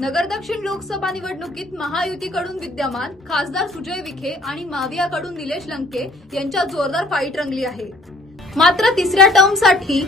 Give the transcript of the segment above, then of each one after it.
नगर दक्षिण लोकसभा निवडणुकीत महायुतीकडून विद्यमान खासदार सुजय विखे आणि मावियाकडून निलेश लंके यांच्या जोरदार फाईट रंगली आहे. मात्र तिसऱ्या टर्मसाठी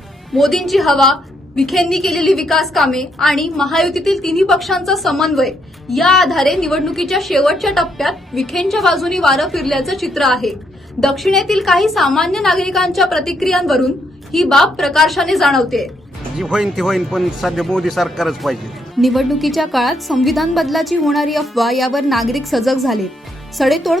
मोदींची हवा विखेंनी केलेली विकास कामे आणि महायुतीतील तिन्ही पक्षांचा समन्वय या आधारे निवडणुकीच्या शेवटच्या टप्प्यात विखेंच्या बाजूनी वारं फिरल्याचं चित्र आहे. दक्षिणेतील काही सामान्य नागरिकांच्या प्रतिक्रियांवरून ही बाब प्रकाशाने जाणवते जी होईन ती होईन पण सध्या मोदी सरकारच पाहिजे. निवडणुकीच्या काळात संविधान बदलाची होणारी अफवा यावर नागरिक सजग झालेत सडेतोड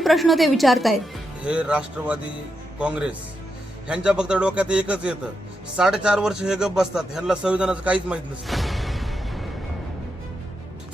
प्रश्न ते विचारतायत. हे राष्ट्रवादी काँग्रेस ह्यांच्या फक्त डोक्यात एकच येतं. साडेचार वर्ष हे गप बसतात ह्यांना संविधानाचं काहीच माहीत नसतं.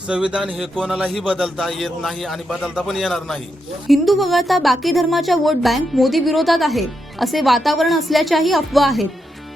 संविधान हे कोणालाही बदलता येत नाही आणि बदलता पण येणार नाही. हिंदू वगळता बाकी धर्माच्या वोट बँक मोदी विरोधात आहे असे वातावरण असल्याच्याही अफवा आहेत.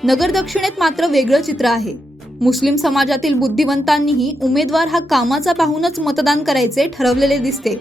नगर दक्षिणेत मात्र वेगळं चित्र आहे. मुस्लिम समाजातील बुद्धिवंतांनीही उमेदवार हा कामाचा पाहूनच मतदान करायचे ठरवलेले दिसते.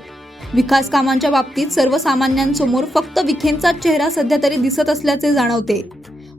विकास कामांच्या बाबतीत सर्वसामान्यांसमोर फक्त विखेंचाच चेहरा सध्या तरी दिसत असल्याचे जाणवते.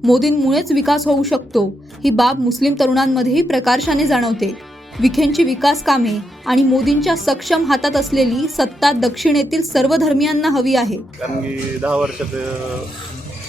मोदींमुळेच विकास होऊ शकतो ही बाब मुस्लिम तरुणांमध्येही प्रकाशाने जाणवते. विखेंची विकास कामे आणि मोदींच्या सक्षम हातात असलेली सत्ता दक्षिणेतील सर्व धर्मियांना हवी आहे. कारण की दहा वर्षात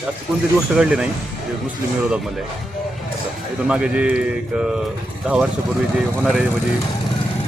जास्त कोणतीच गोष्ट घडली नाही जे मुस्लिम विरोधामध्ये. इथून मागे जे एक दहा वर्षापूर्वी जे होणारे म्हणजे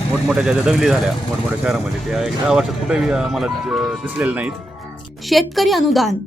मोठमोठ्या ज्या दंगली झाल्या मोठमोठ्या शहरामध्ये त्या एक दहा वर्षात कुठेही आम्हाला दिसलेल्या नाहीत. शेतकरी अनुदान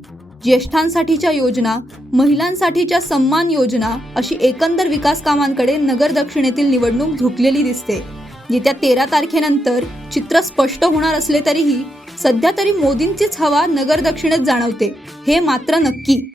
ज्येष्ठांसाठीच्या योजना महिलांसाठीच्या सन्मान योजना अशी एकंदर विकास कामांकडे नगर दक्षिणेतील निवडणूक झुकलेली दिसते. येत्या तेरा तारखेनंतर चित्र स्पष्ट होणार असले तरीही सध्या तरी मोदींचीच हवा नगर दक्षिणेत जाणवते. हे मात्र नक्की.